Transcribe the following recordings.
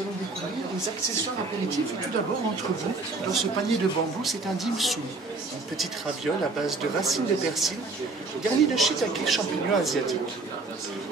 Nous allons découvrir les accessoires apéritifs tout d'abord entre vous, dans ce panier de bambou, c'est un dim sum, une petite raviole à base de racines de persil, garnie de shiitake, champignons asiatiques.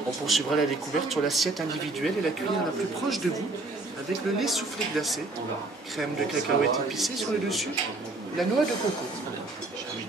On poursuivra la découverte sur l'assiette individuelle et la cuillère la plus proche de vous, avec le lait soufflé glacé, crème de cacahuète épicée sur le dessus, la noix de coco.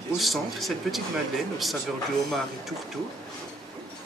Au centre, cette petite madeleine aux saveurs de homard et tourteau.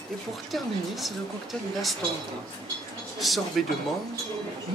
Et pour terminer, c'est le cocktail Lastante. Sorbet de menthe,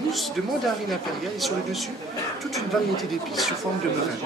mousse de mandarine impériale et sur le dessus, toute une variété d'épices sous forme de meringue.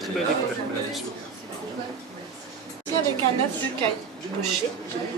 Très belle découverte, avec un œuf de caille poché,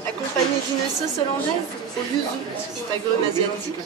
accompagné d'une sauce hollandaise au yuzu, cet agrume asiatique,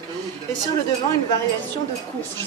et sur le devant une variation de courge.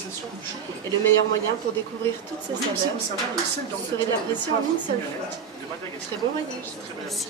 Et le meilleur moyen pour découvrir toutes ces saveurs serait de l'apprécier en une seule fois. Très bon voyage. Merci.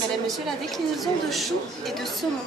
Madame, Monsieur, la déclinaison de choux et de saumon.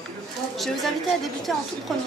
Je vais vous inviter à débuter en tout premier,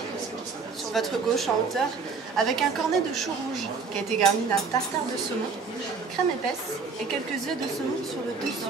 sur votre gauche en hauteur, avec un cornet de choux rouge qui a été garni d'un tartare de saumon, crème épaisse et quelques œufs de saumon sur le dessus.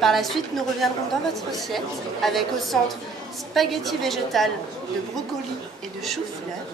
Par la suite, nous reviendrons dans votre assiette avec au centre spaghetti végétal de brocoli et de chou-fleur,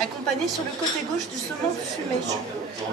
accompagné sur le côté gauche du saumon fumé,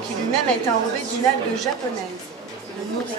qui lui-même a été enrobé d'une algue japonaise, le nori.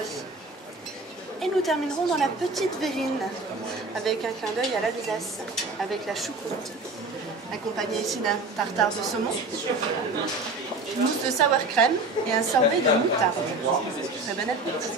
Et nous terminerons dans la petite verrine, avec un clin d'œil à l'Alsace, avec la choucroute, accompagnée ici d'un tartare de saumon, une mousse de sour crème et un sorbet de moutarde. Très bon appétit.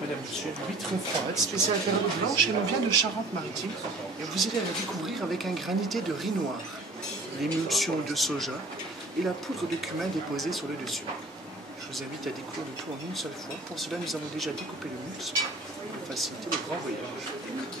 Madame, Monsieur, l'huître froide, spéciale période blanche, elle nous vient de Charente-Maritime et vous allez la découvrir avec un granité de riz noir, l'émulsion de soja et la poudre de déposée sur le dessus. Vous invite à découvrir le tout en une seule fois. Pour cela, nous avons déjà découpé le mousse pour faciliter le grand voyage.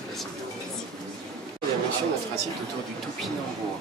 Merci. Et messieurs, notre autour du topinambour.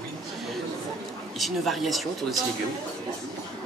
Ici une variation autour de ce légume,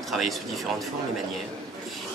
travaillé sous différentes formes et manières.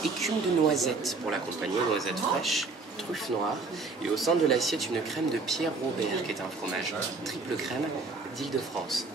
Écume de noisettes pour l'accompagner, noisettes fraîches, truffes noires, et au centre de l'assiette une crème de Pierre Robert, qui est un fromage triple crème d'Île-de-France.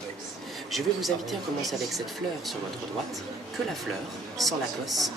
Je vais vous inviter à commencer avec cette fleur sur votre droite, que la fleur, sans la cosse.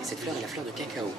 Et cette fleur est la fleur de cacao.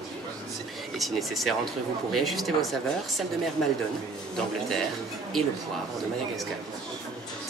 Et si nécessaire entre vous pour réajuster vos saveurs, celle de mer Maldon d'Angleterre et le poivre de Madagascar.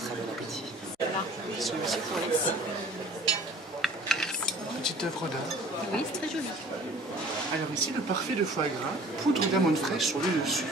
Très bon appétit. Petite œuvre d'art. Oui, c'est très joli. Alors ici, le parfait de foie gras, poudre d'amande fraîche sur le dessus.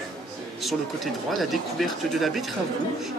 Sur le côté droit, la découverte de la betterave rouge,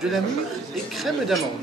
de la mûre et crème d'amande.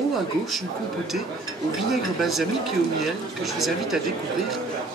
Haut à gauche, une compotée au vinaigre balsamique et au miel que je vous invite à découvrir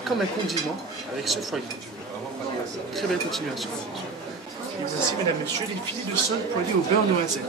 comme un condiment avec ce foie gras. Très belle continuation. Et voici, mesdames, messieurs, les filets de sol poêlés au beurre noisette.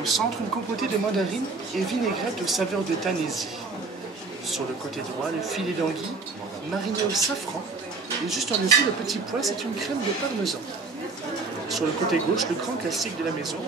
Au centre, une compotée de mandarine et vinaigrette aux saveurs de Tanésie. Sur le côté droit, le filet d'anguille mariné au safran. Et juste en dessous, le petit pois, c'est une crème de parmesan. Sur le côté gauche, le grand classique de la maison,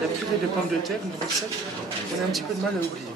la purée de pommes de terre, une recette qu'on a un petit peu de mal à oublier.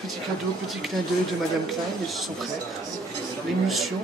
Petit cadeau, petit clin d'œil de Madame Klein, ils sont prêts. L'émulsion,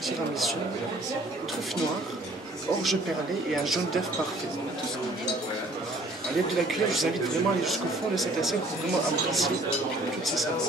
tiramisu, truffe noire, orge perlée et un jaune d'œuf parfait. À l'aide de la cuillère, je vous invite vraiment à aller jusqu'au fond de cette assiette pour vraiment apprécier toutes ces saveurs.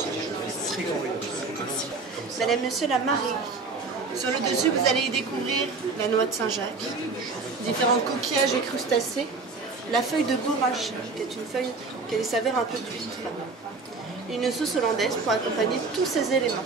Très grand. Madame, Monsieur, la marée. Sur le dessus, vous allez y découvrir la noix de Saint-Jacques, différents coquillages et crustacés, la feuille de bourrache, qui est une feuille qui a des saveurs un peu d'huître, une sauce hollandaise pour accompagner tous ces éléments.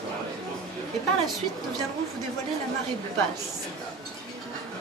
Et par la suite, nous viendrons vous dévoiler la marée basse.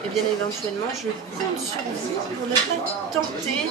Et bien éventuellement, je compte sur vous pour ne pas tenter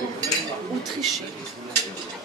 ou tricher.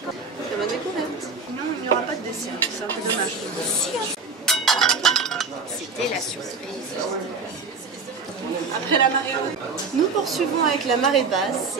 Très bonne découverte. Non, il n'y aura pas de dessert, c'est un peu dommage. C'était la surprise. Après la marée haute, nous poursuivons avec la marée basse,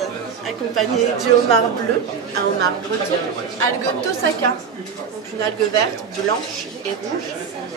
accompagnée du homard bleu, un homard breton, algue tosaka, donc une algue verte, blanche et rouge,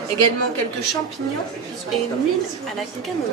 également quelques champignons et une huile à la camomille.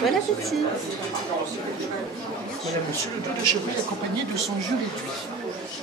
Bon appétit Madame, monsieur, le dos de chevreuil accompagné de son jus réduit.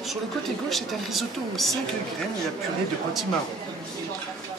Sur le côté gauche, c'est un risotto aux 5 graines et la purée de potimarron.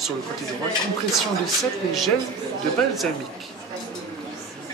Sur le côté droit, compression de cèpe et gel de balsamique.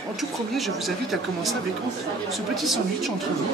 En tout premier, je vous invite à commencer avec ce petit sandwich entre vous,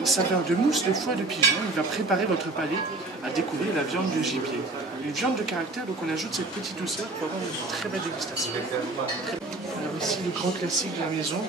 aux saveurs de mousse de foie de pigeon. Il va préparer votre palais à découvrir la viande de gibier. une viande de caractère, donc on ajoute cette petite douceur pour avoir une très belle dégustation. Alors ici, le grand classique de la maison.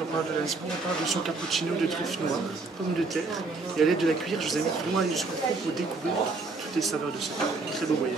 On parle de l'Asbon, on parle de son cappuccino de truffe noire, pommes de terre. Et à l'aide de la cuillère, je vous invite vraiment à aller jusqu'au pour découvrir toutes les saveurs de ce plat. Très beau voyage.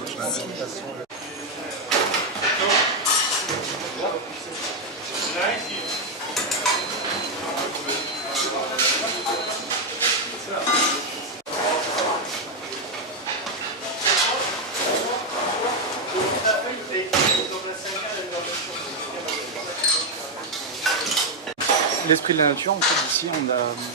l'esprit de la nature, en fait, ici, on a,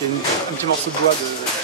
il y a un petit morceau de bois de,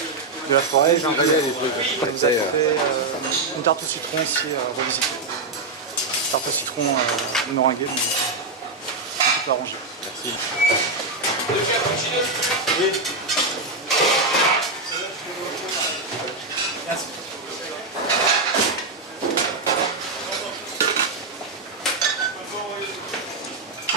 de la forêt. J'ai envoyé les trucs. Nous a fait euh, une tarte au citron aussi à revisiter. Tarte au citron euh, meringuée, mais un petit peu arrangée. Merci.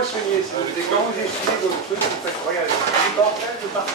Poissonniers, si vous quand vous essuyez votre truc, vous faites, regardez,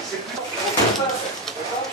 c'est plus... on peut pas, d'accord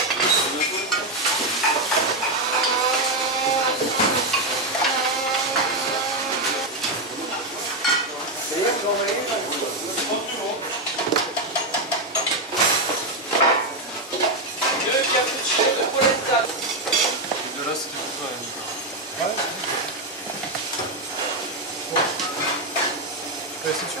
Euh, c'est sûr, parce qu'on va laisser ça.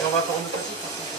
Et on va faire une pâtisserie, par contre.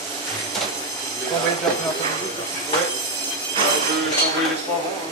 On va envoyer de la première. Ouais. Je vais envoyer les trois avant. hein.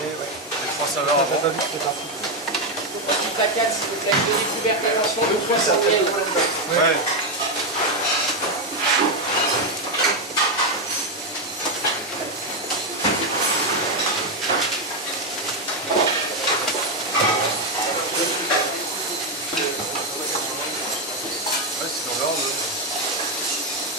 Et ouais. Les trois saveurs avant. pas vu que c'était parti. Patate, s'il vous plaît, de découverte, attention, de poisson miel. Ouais. Ouais,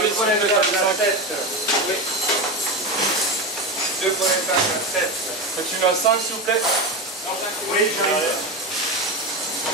2,57. Oui. 2,57. Tu mets 5 s'il vous plaît? Oui, j'arrive.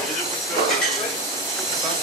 Deux hein?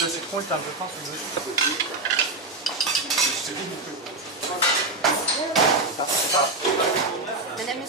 de C'est con, il est un peu fin.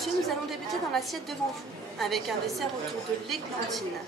Messieurs, nous allons débuter dans l'assiette devant vous, avec un dessert autour de l'églantine.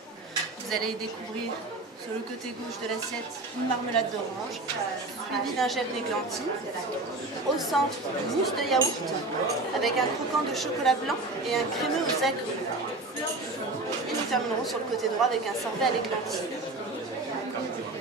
Vous allez découvrir sur le côté gauche de l'assiette une marmelade d'orange, suivie d'un gel d'églantine. Au centre, une mousse de yaourt, avec un croquant de chocolat blanc et un crémeux aux agrumes. Et nous terminerons sur le côté droit avec un sorbet à l'églantine.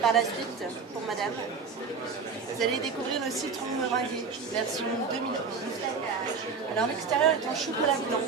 Par la suite, pour madame, vous allez découvrir le citron meringué, version 2011. Alors l'extérieur est en chocolat blanc.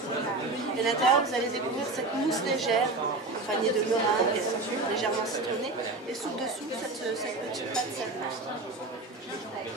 Et à l'intérieur, vous allez découvrir cette mousse légère, accompagnée de meringue, légèrement citronnée, et sous dessous, cette, petite pâte salée.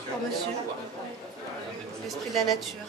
Pour monsieur, l'esprit de la nature.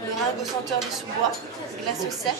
Meringue au senteur du sous-bois, glace au cèpe,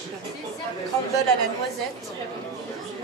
crumble à la noisette.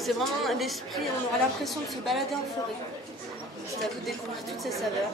C'est vraiment l'esprit, on aura l'impression de se balader en forêt. C'est à vous de découvrir toutes ces saveurs.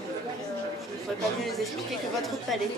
Il ne faudrait pas mieux les expliquer que votre palais.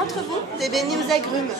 Entre vous, des beignets aux agrumes.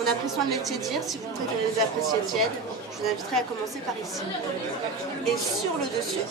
On a pris soin de les tiédir. Si vous préférez les apprécier tièdes, je vous inviterai à commencer par ici. Et sur le dessus,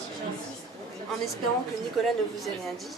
en espérant que Nicolas ne vous ait rien dit,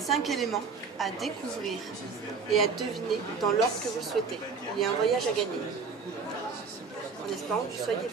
cinq éléments à découvrir et à deviner dans l'ordre que vous souhaitez. Il y a un voyage à gagner. En espérant que vous soyez.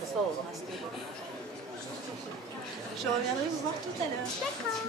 Je reviendrai vous voir tout à l'heure. D'accord.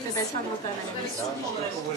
Très belle fin de repas, madame.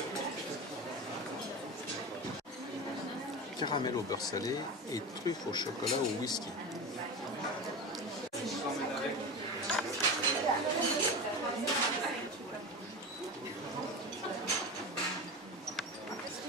caramel au beurre salé et truffe au chocolat au whisky.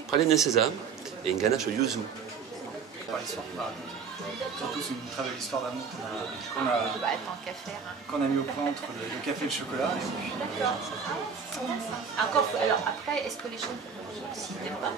praline de sésame et une ganache au yuzu. Surtout, c'est une très belle histoire d'amour qu'on a, qu'on a, Bah, hein. a mis au point entre le, le café et le chocolat. Et puis, D'accord. Encore, alors après, est-ce que les gens, s'ils n'aiment pas,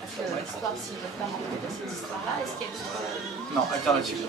parce que l'histoire, s'ils ne veulent pas rentrer dans cette histoire-là, est-ce qu'il y a d'autres. non, alternative.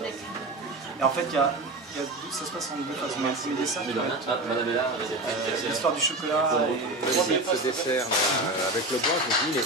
Et en fait, il y a, il y a deux- ça se passe en deux façons. Il y a un premier qui va être euh, l'histoire du chocolat. Et, ce dessert là, avec le bois, je me suis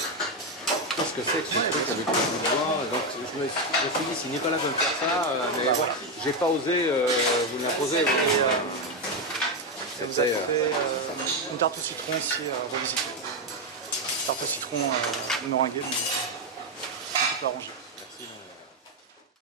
qu'est-ce que c'est que ce truc avec le bout de bois Donc je me, suis dit, si Nicolas veut me faire ça, euh, mais voilà, j'ai pas osé euh, vous l'imposer. euh, ça vous a fait une tarte au citron aussi à revisiter. Tarte au citron meringuée, mais un peu arrangée. merci,